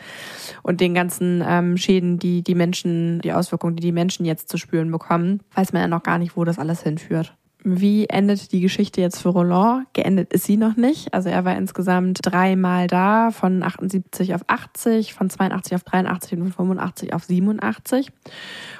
und den ganzen ähm, Schäden, die die Menschen, die Auswirkungen, die die Menschen jetzt zu spüren bekommen, weiß man ja noch gar nicht, wo das alles hinführt. Wie endet die Geschichte jetzt für Roland? Geendet ist sie noch nicht. Also er war insgesamt dreimal da, von 78 auf 80, von 82 auf 83 und von 85 auf 87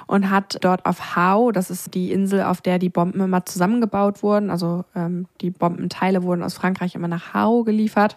und hat dort auf Hau, das ist die Insel, auf der die Bomben immer zusammengebaut wurden, also ähm, die Bombenteile wurden aus Frankreich immer nach Hau geliefert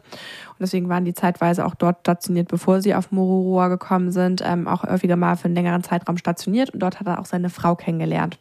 und deswegen waren die zeitweise auch dort stationiert, bevor sie auf Mororoa gekommen sind, ähm, auch häufiger mal für einen längeren Zeitraum stationiert und dort hat er auch seine Frau kennengelernt.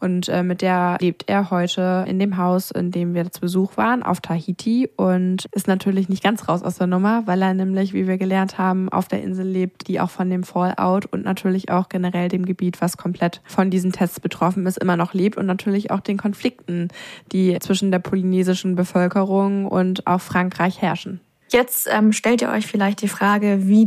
Und äh, mit der lebt er heute in dem Haus, in dem wir zu Besuch waren, auf Tahiti und ist natürlich nicht ganz raus aus der Nummer, weil er nämlich, wie wir gelernt haben, auf der Insel lebt, die auch von dem Fallout und natürlich auch generell dem Gebiet, was komplett von diesen Tests betroffen ist, immer noch lebt und natürlich auch den Konflikten, die zwischen der polynesischen Bevölkerung und auch Frankreich herrschen. Jetzt ähm, stellt ihr euch vielleicht die Frage, wie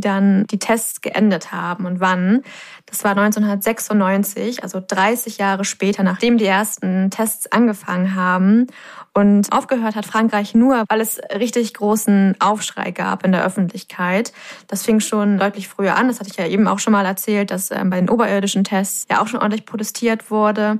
dann die Tests geendet haben und wann. Das war 1996, also 30 Jahre später, nachdem die ersten Tests angefangen haben. Und aufgehört hat Frankreich nur, weil es richtig großen Aufschrei gab in der Öffentlichkeit. Das fing schon deutlich früher an. Das hatte ich ja eben auch schon mal erzählt, dass ähm, bei den oberirdischen Tests ja auch schon ordentlich protestiert wurde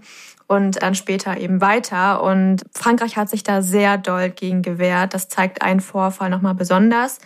und dann später eben weiter. Und Frankreich hat sich da sehr doll gegen gewehrt. Das zeigt ein Vorfall nochmal besonders.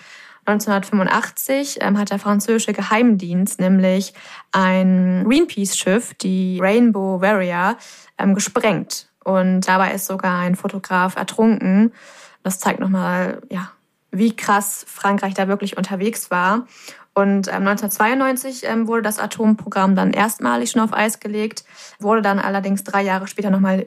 1985 ähm, hat der französische Geheimdienst nämlich ein Greenpeace-Schiff, die Rainbow Warrior, ähm, gesprengt. Und dabei ist sogar ein Fotograf ertrunken. Das zeigt nochmal, ja, wie krass Frankreich da wirklich unterwegs war. Und ähm, 1992 ähm, wurde das Atomprogramm dann erstmalig schon auf Eis gelegt, wurde dann allerdings drei Jahre später nochmal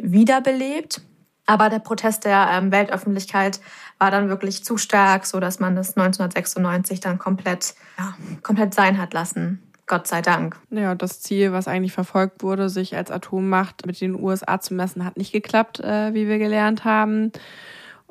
wiederbelebt. Aber der Protest der ähm, Weltöffentlichkeit war dann wirklich zu stark, so dass man das 1996 dann komplett, ja, komplett sein hat lassen. Gott sei Dank. Ja, das Ziel, was eigentlich verfolgt wurde, sich als Atommacht mit den USA zu messen, hat nicht geklappt, äh, wie wir gelernt haben.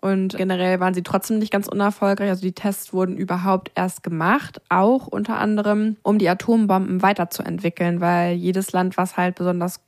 Und generell waren sie trotzdem nicht ganz unerfolgreich. Also die Tests wurden überhaupt erst gemacht, auch unter anderem, um die Atombomben weiterzuentwickeln, weil jedes Land, was halt besonders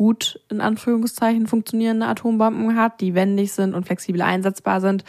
gut in Anführungszeichen funktionierende Atombomben hat, die wendig sind und flexibel einsetzbar sind,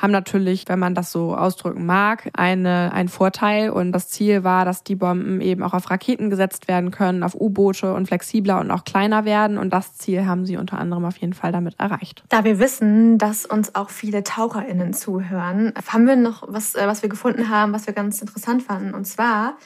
haben natürlich, wenn man das so ausdrücken mag, eine, einen Vorteil. Und das Ziel war, dass die Bomben eben auch auf Raketen gesetzt werden können, auf U-Boote und flexibler und auch kleiner werden. Und das Ziel haben sie unter anderem auf jeden Fall damit erreicht. Da wir wissen, dass uns auch viele TaucherInnen zuhören, haben wir noch was, äh, was wir gefunden haben, was wir ganz interessant fanden. Und zwar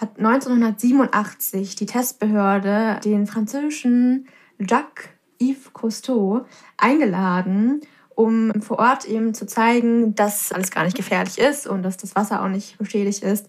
hat 1987 die Testbehörde den französischen Jacques Yves Cousteau eingeladen, um vor Ort eben zu zeigen, dass alles gar nicht gefährlich ist und dass das Wasser auch nicht beschädigt ist.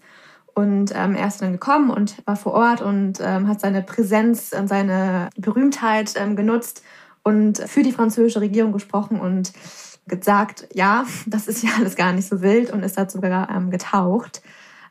Und ähm, er ist dann gekommen und war vor Ort und ähm, hat seine Präsenz und seine Berühmtheit ähm, genutzt und für die französische Regierung gesprochen und gesagt, ja, das ist ja alles gar nicht so wild und ist dazu sogar ähm, getaucht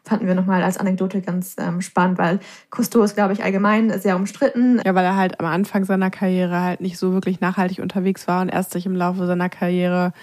fanden wir nochmal als Anekdote ganz ähm, spannend, weil Cousteau ist, glaube ich, allgemein sehr umstritten. Ja, weil er halt am Anfang seiner Karriere halt nicht so wirklich nachhaltig unterwegs war und erst sich im Laufe seiner Karriere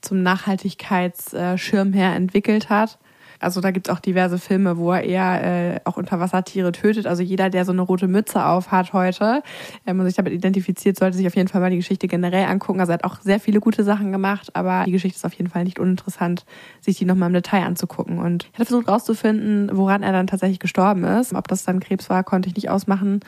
zum Nachhaltigkeitsschirmherr entwickelt hat. Also da gibt es auch diverse Filme, wo er eher äh, auch Unterwassertiere tötet. Also jeder, der so eine rote Mütze auf hat heute ähm, und sich damit identifiziert, sollte sich auf jeden Fall mal die Geschichte generell angucken. Also er hat auch sehr viele gute Sachen gemacht, aber die Geschichte ist auf jeden Fall nicht uninteressant, sich die nochmal im Detail anzugucken. Und ich hatte versucht rauszufinden, woran er dann tatsächlich gestorben ist. Ob das dann Krebs war, konnte ich nicht ausmachen.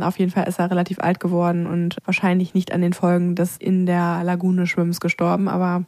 Auf jeden Fall ist er relativ alt geworden und wahrscheinlich nicht an den Folgen des in der Lagune Schwimmens gestorben. Aber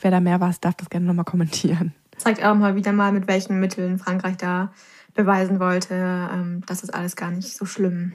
wer da mehr weiß, darf das gerne nochmal kommentieren zeigt auch mal wieder mal, mit welchen Mitteln Frankreich da beweisen wollte, ähm, dass es alles gar nicht so schlimm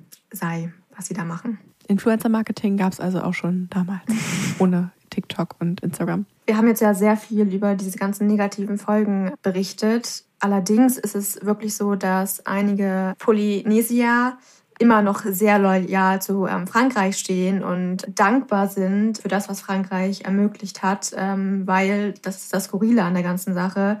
sei, was sie da machen. Influencer-Marketing gab es also auch schon damals, ohne TikTok und Instagram. Wir haben jetzt ja sehr viel über diese ganzen negativen Folgen berichtet. Allerdings ist es wirklich so, dass einige Polynesier immer noch sehr loyal zu ähm, Frankreich stehen und dankbar sind für das, was Frankreich ermöglicht hat, ähm, weil das ist das Skurrile an der ganzen Sache.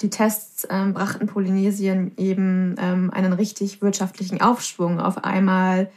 Die Tests ähm, brachten Polynesien eben ähm, einen richtig wirtschaftlichen Aufschwung. Auf einmal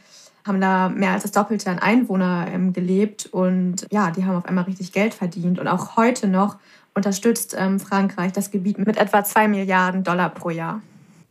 haben da mehr als das Doppelte an Einwohner ähm, gelebt und ja, die haben auf einmal richtig Geld verdient. Und auch heute noch unterstützt ähm, Frankreich das Gebiet mit etwa zwei Milliarden Dollar pro Jahr.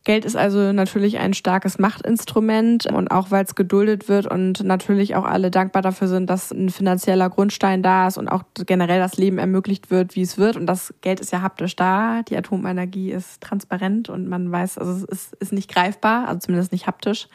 Geld ist also natürlich ein starkes Machtinstrument und auch weil es geduldet wird und natürlich auch alle dankbar dafür sind, dass ein finanzieller Grundstein da ist und auch generell das Leben ermöglicht wird, wie es wird. Und das Geld ist ja haptisch da. Die Atomenergie ist transparent und man weiß, also es ist, ist nicht greifbar, also zumindest nicht haptisch.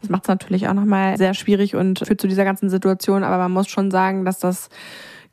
Das macht es natürlich auch nochmal sehr schwierig und führt zu dieser ganzen Situation. Aber man muss schon sagen, dass das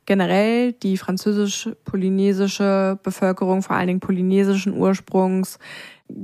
generell die französisch-polynesische Bevölkerung, vor allen Dingen polynesischen Ursprungs,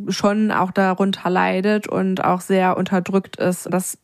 schon auch darunter leidet und auch sehr unterdrückt ist. Das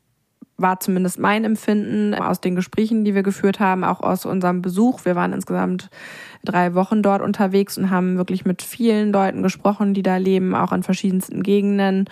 war zumindest mein Empfinden aus den Gesprächen, die wir geführt haben, auch aus unserem Besuch. Wir waren insgesamt drei Wochen dort unterwegs und haben wirklich mit vielen Leuten gesprochen, die da leben, auch in verschiedensten Gegenden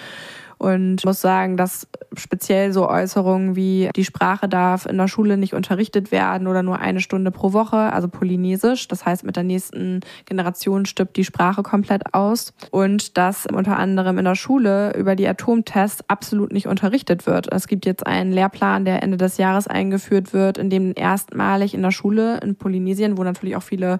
und muss sagen, dass speziell so Äußerungen wie die Sprache darf in der Schule nicht unterrichtet werden oder nur eine Stunde pro Woche, also polynesisch. Das heißt, mit der nächsten Generation stirbt die Sprache komplett aus. Und dass unter anderem in der Schule über die Atomtests absolut nicht unterrichtet wird. Es gibt jetzt einen Lehrplan, der Ende des Jahres eingeführt wird, in dem erstmalig in der Schule in Polynesien, wo natürlich auch viele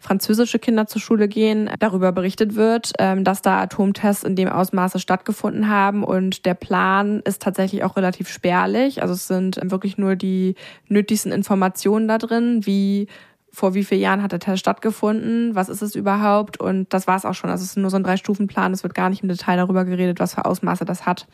französische Kinder zur Schule gehen, darüber berichtet wird, ähm, dass da Atomtests in dem Ausmaße stattgefunden haben und und der Plan ist tatsächlich auch relativ spärlich. Also es sind wirklich nur die nötigsten Informationen da drin, wie vor wie vielen Jahren hat der Test stattgefunden, was ist es überhaupt und das war es auch schon. Also es ist nur so ein Drei-Stufen-Plan, es wird gar nicht im Detail darüber geredet, was für Ausmaße das hat.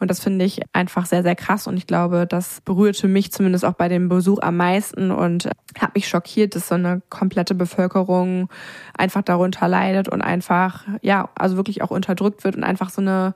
Und das finde ich einfach sehr, sehr krass. Und ich glaube, das berührte mich zumindest auch bei dem Besuch am meisten und hat mich schockiert, dass so eine komplette Bevölkerung einfach darunter leidet und einfach, ja, also wirklich auch unterdrückt wird und einfach so eine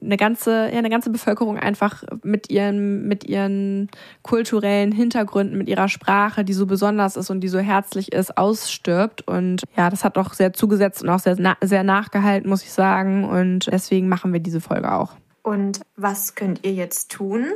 eine ganze, ja, eine ganze Bevölkerung einfach mit ihren, mit ihren kulturellen Hintergründen, mit ihrer Sprache, die so besonders ist und die so herzlich ist, ausstirbt. Und ja, das hat doch sehr zugesetzt und auch sehr, sehr nachgehalten, muss ich sagen. Und deswegen machen wir diese Folge auch. Und was könnt ihr jetzt tun?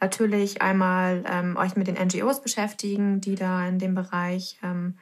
Natürlich einmal ähm, euch mit den NGOs beschäftigen, die da in dem Bereich ähm,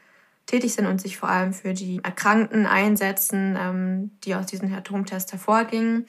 tätig sind und sich vor allem für die Erkrankten einsetzen, ähm, die aus diesem Atomtest hervorgingen.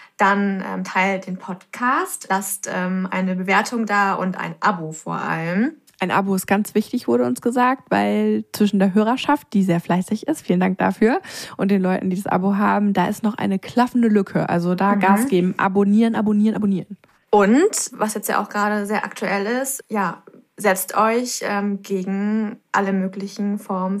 Dann ähm, teilt den Podcast, lasst ähm, eine Bewertung da und ein Abo vor allem. Ein Abo ist ganz wichtig, wurde uns gesagt, weil zwischen der Hörerschaft, die sehr fleißig ist, vielen Dank dafür, und den Leuten, die das Abo haben, da ist noch eine klaffende Lücke. Also da mhm. Gas geben, abonnieren, abonnieren, abonnieren. Und was jetzt ja auch gerade sehr aktuell ist, ja, setzt euch ähm, gegen alle möglichen Formen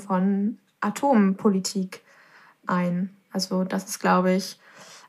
von Atompolitik ein. Also das ist, glaube ich,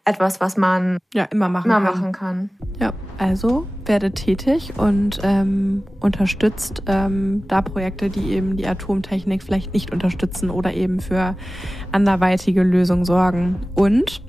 etwas, was man ja immer machen, immer kann. machen kann. Ja, also werdet tätig und ähm, unterstützt ähm, da Projekte, die eben die Atomtechnik vielleicht nicht unterstützen oder eben für anderweitige Lösungen sorgen. Und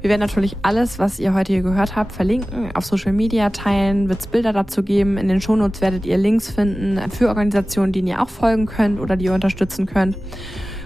wir werden natürlich alles, was ihr heute hier gehört habt, verlinken, auf Social Media teilen, wird es Bilder dazu geben. In den Shownotes werdet ihr Links finden für Organisationen, denen ihr auch folgen könnt oder die ihr unterstützen könnt.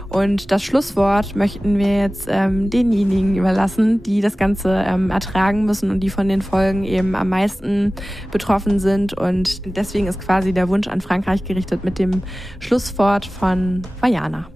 Und das Schlusswort möchten wir jetzt ähm, denjenigen überlassen, die das Ganze ähm, ertragen müssen und die von den Folgen eben am meisten betroffen sind. Und deswegen ist quasi der Wunsch an Frankreich gerichtet mit dem Schlusswort von Vajana.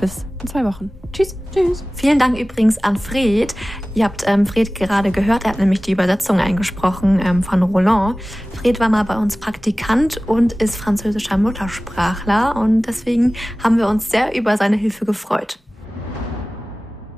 Bis in zwei Wochen. Tschüss. Tschüss. Vielen Dank übrigens an Fred. Ihr habt ähm, Fred gerade gehört, er hat nämlich die Übersetzung eingesprochen ähm, von Roland. Fred war mal bei uns Praktikant und ist französischer Muttersprachler und deswegen haben wir uns sehr über seine Hilfe gefreut.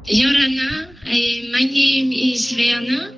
Yorana, I, my name is Werner.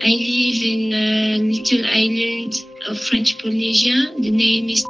I live in a little island of French Polynesia. The name is.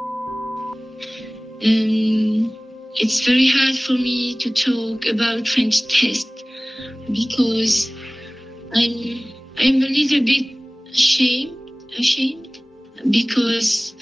Um, it's very hard for me to talk about French test because I'm I'm a little bit ashamed ashamed because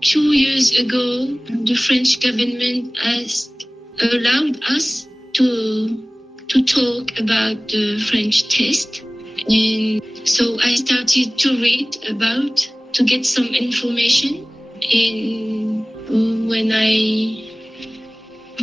two years ago the French government has allowed us to to talk about the French test. And so I started to read about to get some information. And um, when I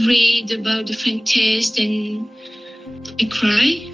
read about the French test and I cry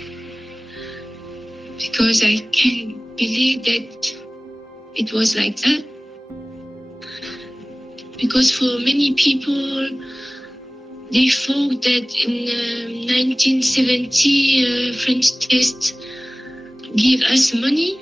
because I can't believe that it was like that. Because for many people, they thought that in 1970 uh, French test give us money,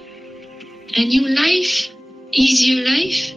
a new life, easier life.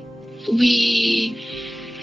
We,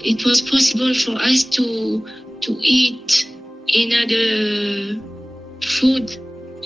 it was possible for us to to eat another food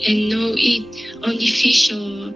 and no eat only fish or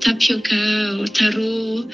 tapioca or taro.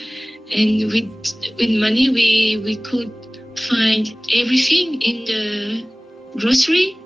And with with money we we could find everything in the grocery.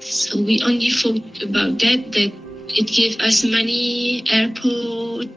So we only thought about that that it gave us money airport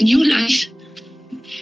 new life.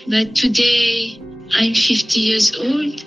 But today i'm 50 years old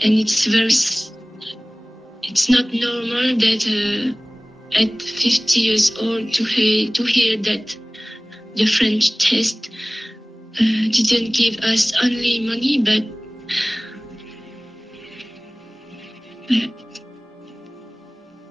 and it's very it's not normal that uh, at 50 years old to hear, to hear that the French test uh, didn't give us only money, but,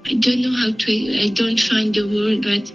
I don't know how to. I don't find the word, but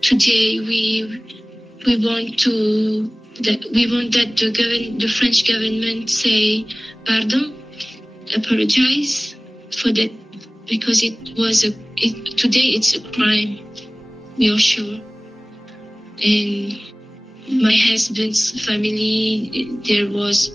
today we we want to that we want that the govern, the French government say pardon, apologize for that because it was a it, today it's a crime we are sure. And my husband's family there was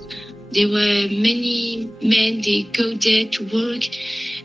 there were many men they go there to work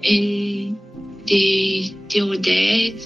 and they they were dead.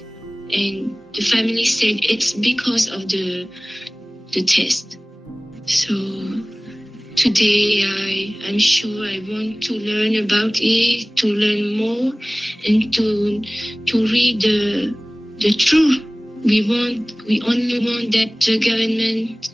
And the family said it's because of the the test. So today I, I'm sure I want to learn about it, to learn more, and to to read the the truth. We want we only want that the government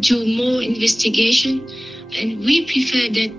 do more investigation, and we prefer that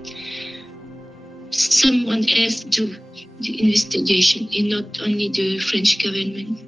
someone else do the investigation, and not only the French government.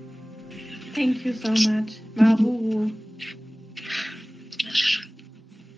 Thank you so much, Maru.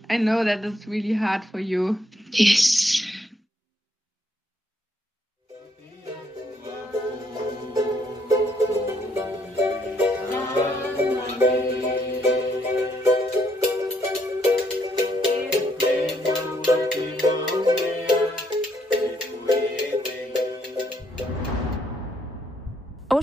I know that it's really hard for you. Yes.